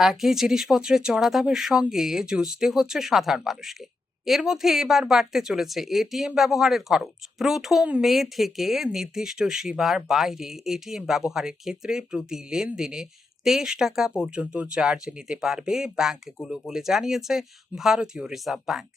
একই জিনিসপত্রের চড়া দামের সঙ্গে জুঝতে হচ্ছে সাধারণ মানুষকে। এর মধ্যে এবার বাড়তে চলেছে এটিএম ব্যবহারের খরচ। প্রথম মে থেকে নির্দিষ্ট সীমার বাইরে এটিএম ব্যবহারের ক্ষেত্রে প্রতি লেনদেনে তেইশ টাকা পর্যন্ত চার্জ নিতে পারবে ব্যাংকগুলো বলে জানিয়েছে ভারতীয় রিজার্ভ ব্যাংক।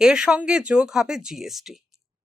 এর সঙ্গে যোগ হবে জিএসটি।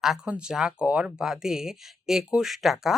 এখন যা কর বাদে একুশ টাকা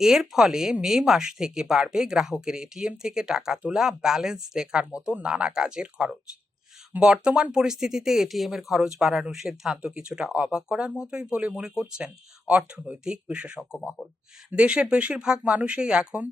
এর ফলে মে মাস থেকে বাড়বে গ্রাহকের এটিএম থেকে টাকা তোলা, ব্যালেন্স দেখার মতো নানা কাজের খরচ। বর্তমান পরিস্থিতিতে এটিএম এর খরচ বাড়ানোর সিদ্ধান্ত কিছুটা অবাক করার মতোই বলে মনে করছেন অর্থনৈতিক বিশেষজ্ঞ মহল। দেশের বেশিরভাগ মানুষই এখন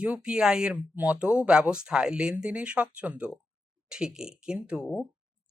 ইউপিআই এর মতো ব্যবস্থায় লেনদেনে স্বচ্ছন্দ। ঠিকই, কিন্তু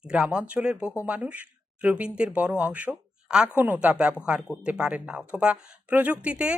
গ্রামাঞ্চলের বহু মানুষ প্রবীণদের বড় অংশ এখনও তা ব্যবহার করতে পারেন না অথবা প্রযুক্তিতে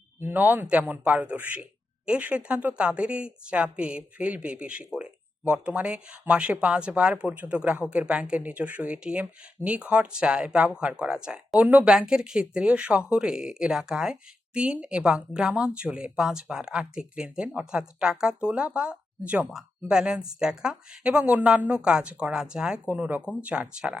নন তেমন পারদর্শী। এই সিদ্ধান্ত তাদেরই চাপে ফেলবে বেশি করে। বর্তমানে মাসে পাঁচবার পর্যন্ত গ্রাহকের ব্যাংকের নিজস্ব এটিএম নিখরচায় ব্যবহার করা যায় অন্য ব্যাংকের ক্ষেত্রে শহরে, এলাকায় তিন এবং গ্রামাঞ্চলে পাঁচবার আর্থিক লেনদেন, অর্থাৎ টাকা তোলা বা জমা ব্যালেন্স দেখা এবং অন্যান্য কাজ করা যায় কোনো রকম চার্জ ছাড়া।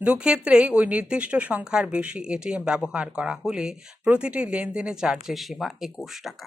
দুক্ষেত্রেই ওই নির্দিষ্ট সংখ্যার বেশি এটিএম ব্যবহার করা হলে প্রতিটি লেনদেনে চার্জের সীমা একুশ টাকা।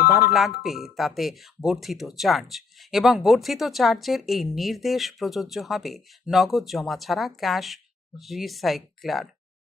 এবার লাগবে তাতে বর্ধিত চার্জ এবং বর্ধিত চার্জের এই নির্দেশ প্রযোজ্য হবে নগদ জমা ছাড়া ক্যাশ রিসাইক্লার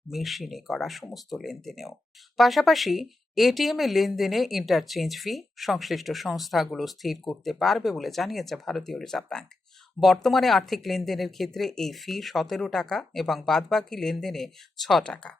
মেশিনে করা সমস্ত লেনদেনেও। পাশাপাশি এটিএম এ লেনদেনে ইন্টারচেঞ্জ ফি সংশ্লিষ্ট সংস্থাগুলো স্থির করতে পারবে বলে জানিয়েছে ভারতীয় রিজার্ভ ব্যাংক। বর্তমানে আর্থিক লেনদেনের ক্ষেত্রে এই ফি সতেরো টাকা এবং বাদবাকি লেনদেনে ছ টাকা।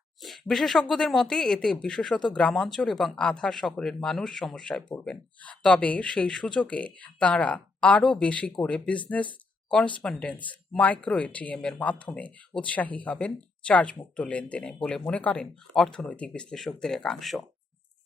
বিশেষজ্ঞদের মতে, এতে বিশেষত গ্রামাঞ্চল এবং আধা শহরের মানুষ সমস্যায় পড়বেন। তবে সেই সুযোগে তারা আরও বেশি করে বিজনেস করেসপন্ডেন্স মাইক্রো এটিএম এর মাধ্যমে উৎসাহী হবেন চার্জমুক্ত লেনদেনে বলে মনে করেন অর্থনৈতিক বিশ্লেষকদের একাংশ।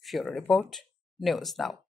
Furo Report, News Now.